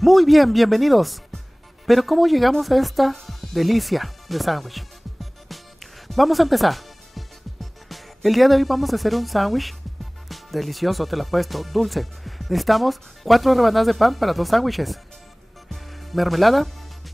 Muy bien, bienvenidos. Pero ¿cómo llegamos a esta delicia de sándwich? Vamos a empezar. El día de hoy vamos a hacer un sándwich delicioso, te lo puesto, dulce. Necesitamos 4 rebanadas de pan para dos sándwiches. Mermelada,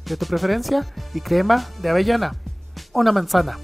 de tu preferencia, y crema de avellana. Una manzana.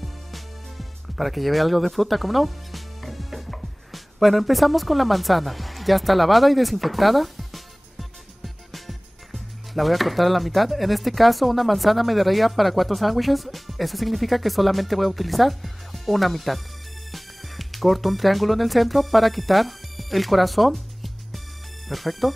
Para que lleve algo de fruta, como no. Bueno, empezamos con la manzana. Ya está lavada y desinfectada. La voy a cortar a la mitad. En este caso, una manzana me daría para cuatro sándwiches. Eso significa que solamente voy a utilizar una mitad. Corto un triángulo en el centro para quitar el corazón. Perfecto.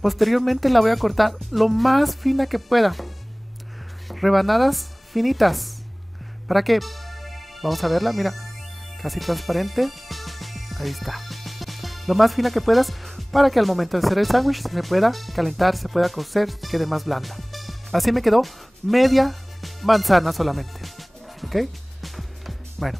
Posteriormente la voy a cortar lo más fina que pueda. Rebanadas finitas. ¿Para qué? Vamos a verla, mira. Casi transparente. Ahí está. Lo más fina que puedas para que al momento de hacer el sándwich se pueda calentar, se pueda cocer, quede más blanda. Así me quedó media manzana solamente. ¿Ok? Bueno.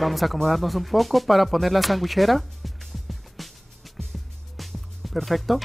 Vamos a acomodarnos un poco para poner la sandwichera. Perfecto.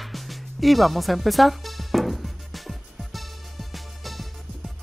Y vamos a empezar.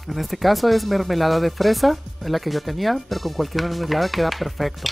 En este caso es mermelada de fresa, es la que yo tenía, pero con cualquier mermelada queda perfecto.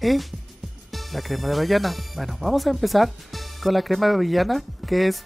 Y la crema de avellana. Bueno, vamos a empezar con la crema de avellana, que es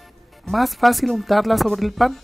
más fácil untarla sobre el pan.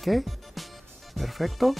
Ok, perfecto.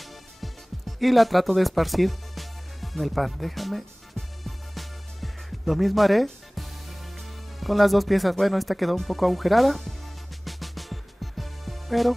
Y la trato de esparcir en el pan. Déjame. Lo mismo haré con las dos piezas. Bueno, esta quedó un poco agujerada. Pero...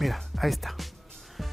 Mira, ahí está.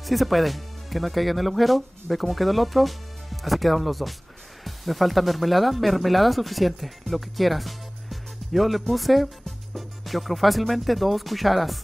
Si se puede. Que no caiga en el agujero. Ve cómo quedó el otro. Así quedaron los dos. Me falta mermelada. Mermelada suficiente. Lo que quieras. Yo le puse, yo creo fácilmente, dos cucharas.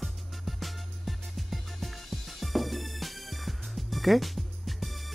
¿Ok?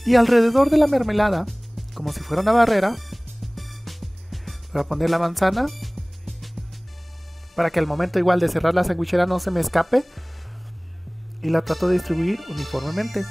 Y alrededor de la mermelada, como si fuera una barrera, voy a poner la manzana. Para que al momento igual de cerrar la sandwichera no se me escape. Y la trato de distribuir uniformemente.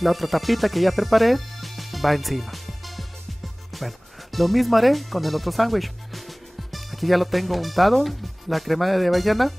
La otra tapita que ya preparé va encima. Bueno, lo mismo haré con el otro sándwich. Aquí ya lo tengo untado, la crema de avellana,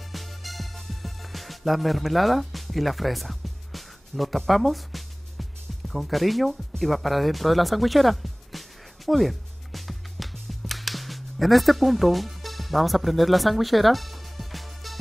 la mermelada y la fresa. Lo tapamos con cariño y va para dentro de la sandwichera. Muy bien. En este punto vamos a prender la sandwichera.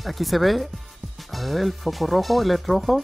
Aquí se ve el foco rojo, el LED rojo.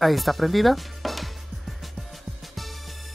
Ahí está prendida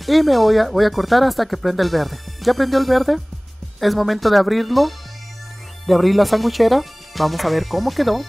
y me voy a, voy a cortar hasta que prenda el verde. Ya prendió el verde, es momento de abrirlo, de abrir la sandwichera. Vamos a ver cómo quedó.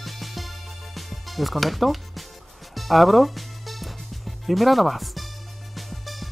Desconecto, abro y mira nomás.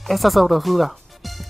Esta sabrosura,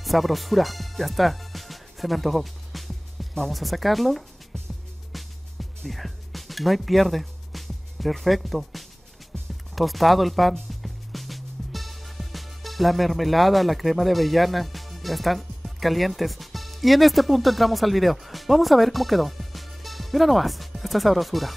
sabrosura, ya está, se me antojó. Vamos a sacarlo. Mira, no hay pierde. Perfecto. Tostado el pan la mermelada, la crema de avellana, ya están calientes. Y en este punto entramos al video. Vamos a ver cómo quedó. Mira nomás, esta sabrosura.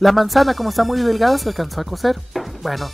La manzana, como está muy delgada, se alcanzó a cocer. Bueno,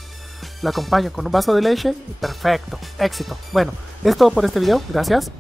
la acompaño con un vaso de leche y perfecto, éxito. Bueno, es todo por este video, gracias.